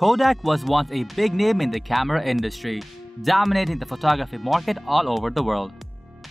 Kodak was once a big name in the camera industry, dominating the photography market all over the world.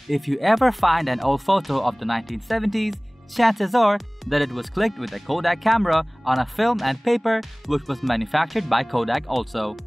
If you ever find an old photo of the 1970s, chances are that it was clicked with a Kodak camera on a film and paper which was manufactured by Kodak also.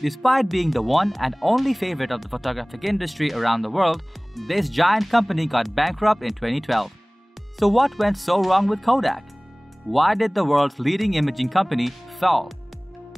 Despite being the one and only favorite of the photographic industry around the world, this giant company got bankrupt in 2012. So what went so wrong with Kodak? Why did the world's leading imaging company fall?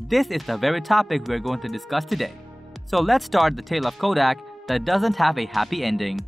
This is the very topic we're going to discuss today. So let's start the tale of Kodak that doesn't have a happy ending.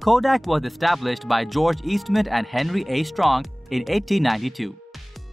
Kodak was established by George Eastman and Henry A. Strong in 1892.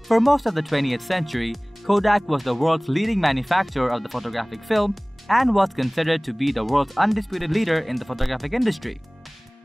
For most of the 20th century, Kodak was the world's leading manufacturer of the photographic film and was considered to be the world's undisputed leader in the photographic industry.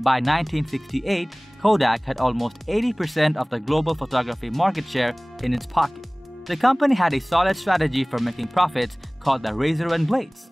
By 1968, Kodak had almost 80% of the global photography market share in its pocket. The company had a solid strategy for making profits called the razor and blades.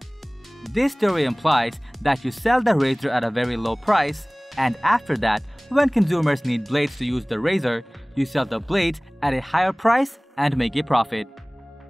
This theory implies that you sell the razor at a very low price, and after that, when consumers need blades to use the razor, you sell the blades at a higher price and make a profit.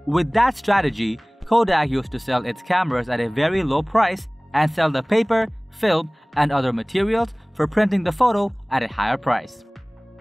With that strategy, Kodak used to sell its cameras at a very low price and sell the paper, film, and other materials for printing the photo at a higher price.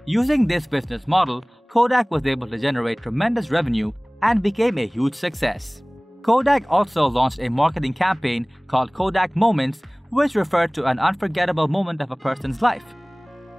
Using this business model, Kodak was able to generate tremendous revenue and became a huge success. Kodak also launched a marketing campaign called Kodak Moments, which referred to an unforgettable moment of a person's life.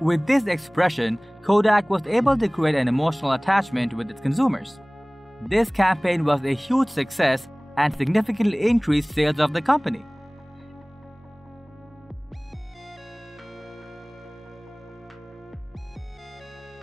With this expression, Kodak was able to create an emotional attachment with its consumers. This campaign was a huge success and significantly increased sales of the company.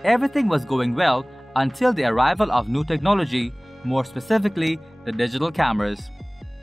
Everything was going well until the arrival of new technology, more specifically, the digital cameras.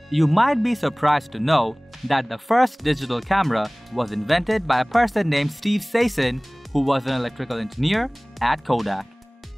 You might be surprised to know that the first digital camera was invented by a person named Steve Sasson, who was an electrical engineer at Kodak.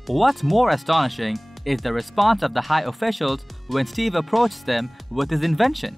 What's more astonishing is the response of the high officials when Steve approached them with his invention.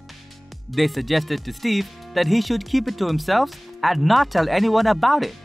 They suggested to Steve that he should keep it to himself and not tell anyone about it.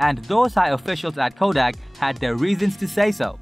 And those high officials at Kodak had their reasons to say so.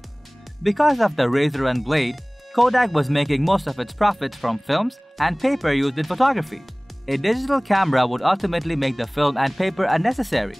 Because of the razor and blade, Kodak was making most of its profits from films and paper used in photography. A digital camera would ultimately make the film and paper unnecessary,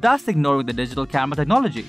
thus ignoring the digital camera technology.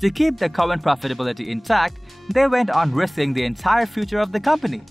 To keep the current profitability intact, they went on risking the entire future of the company.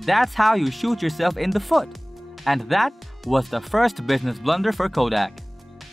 That's how you shoot yourself in the foot. And that was the first business blunder for Kodak.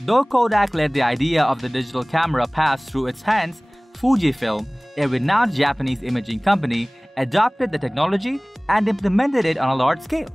Though Kodak let the idea of the digital camera pass through its hands, Fujifilm, a renowned Japanese imaging company, adopted the technology and implemented it on a large scale.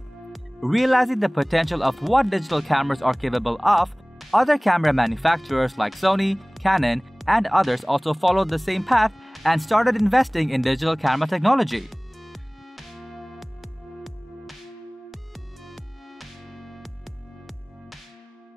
Realizing the potential of what digital cameras are capable of, other camera manufacturers like Sony, Canon, and others also followed the same path and started investing in digital camera technology.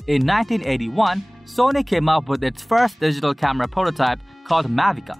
In 1981, Sony came up with its first digital camera prototype called Mavica.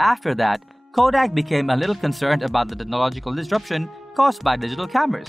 After that, Kodak became a little concerned about the technological disruption caused by digital cameras.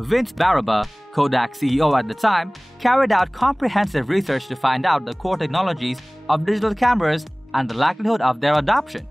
Vince Barabba, Kodak CEO at the time, carried out comprehensive research to find out the core technologies of digital cameras and the likelihood of their adoption.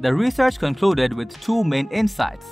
The research concluded with two main insights.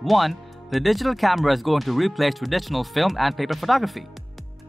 One, the digital camera is going to replace traditional film and paper photography.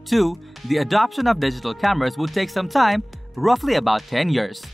Two, the adoption of digital cameras would take some time, roughly about 10 years.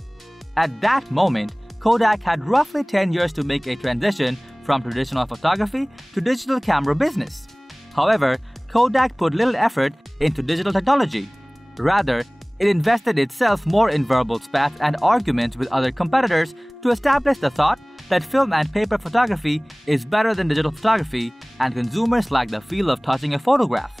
At that moment, Kodak had roughly 10 years to make a transition from traditional photography to digital camera business. However, Kodak put little effort into digital technology. Rather, it invested itself more in verbal spats and arguments with other competitors to establish the thought that film and paper photography is better than digital photography and consumers like the feel of touching a photograph.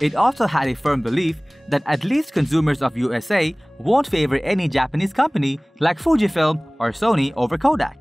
It also had a firm belief that at least consumers of USA won't favor any Japanese company like Fujifilm or Sony over Kodak.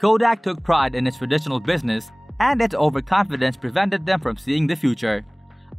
Kodak took pride in its traditional business and its overconfidence prevented them from seeing the future.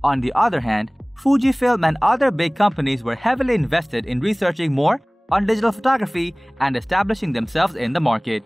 On the other hand, Fujifilm and other big companies were heavily invested in researching more on digital photography and establishing themselves in the market.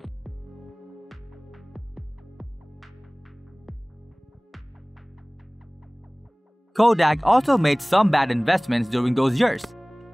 Kodak also made some bad investments during those years.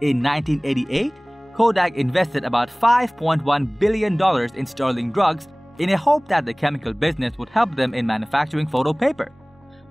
In 1988, Kodak invested about $5.1 billion in sterling drugs in a hope that the chemical business would help them in manufacturing photo paper.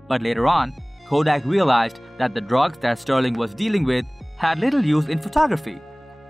But later on, Kodak realized that the drugs that Sterling was dealing with had little use in photography.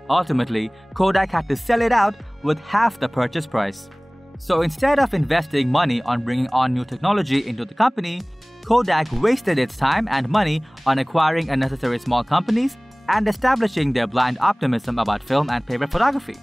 Ultimately, Kodak had to sell it out with half the purchase price. So instead of investing money on bringing on new technology into the company, Kodak wasted its time and money on acquiring unnecessary small companies and establishing their blind optimism about film and paper photography.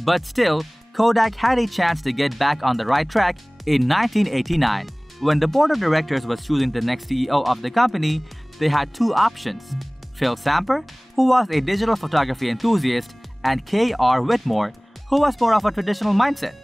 But still, Kodak had a chance to get back on the right track in 1989. When the board of directors was choosing the next CEO of the company, they had two options Phil Samper, who was a digital photography enthusiast, and K.R. Whitmore, who was more of a traditional mindset.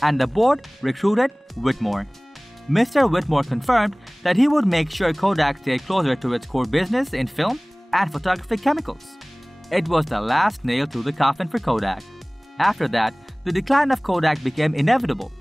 And the board recruited Whitmore. Mr. Whitmore confirmed that he would make sure Kodak stayed closer to its core business in film and photographic chemicals. It was the last nail to the coffin for Kodak. After that, the decline of Kodak became inevitable.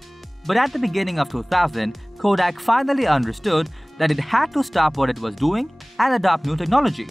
But at the beginning of 2000, Kodak finally understood that it had to stop what it was doing and adopt new technology.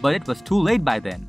But it was too late by then.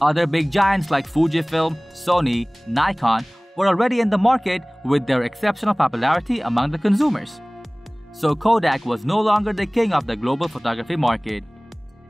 Other big giants like Fujifilm, Sony, Nikon were already in the market with their exceptional popularity among the consumers. So Kodak was no longer the king of the global photography market.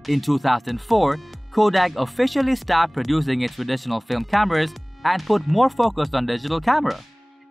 In 2004, Kodak officially stopped producing its traditional film cameras and put more focus on digital camera.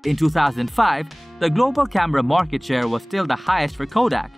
In 2005, the global camera market share was still the highest for Kodak,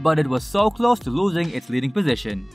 but it was so close to losing its leading position.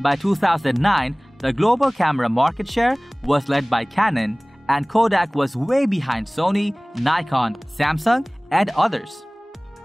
By 2009, the global camera market share was led by Canon, and Kodak was way behind Sony, Nikon, Samsung, and others.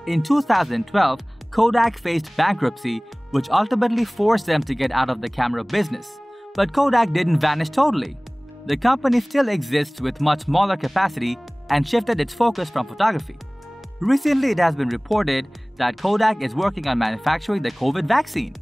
In 2012, Kodak faced bankruptcy, which ultimately forced them to get out of the camera business. But Kodak didn't vanish totally. The company still exists with much smaller capacity and shifted its focus from photography. Recently, it has been reported that Kodak is working on manufacturing the COVID vaccine.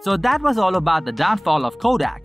So that was all about the downfall of Kodak.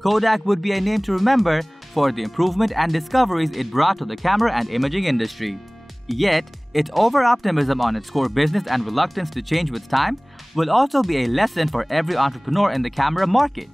Kodak would be a name to remember for the improvement and discoveries it brought to the camera and imaging industry. Yet, its over-optimism on its core business and reluctance to change with time will also be a lesson for every entrepreneur in the camera market.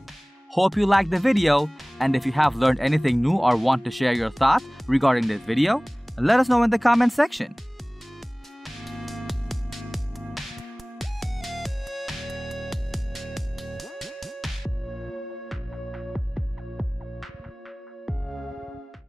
Hope you liked the video, and if you have learned anything new or want to share your thoughts regarding this video, let us know in the comment section.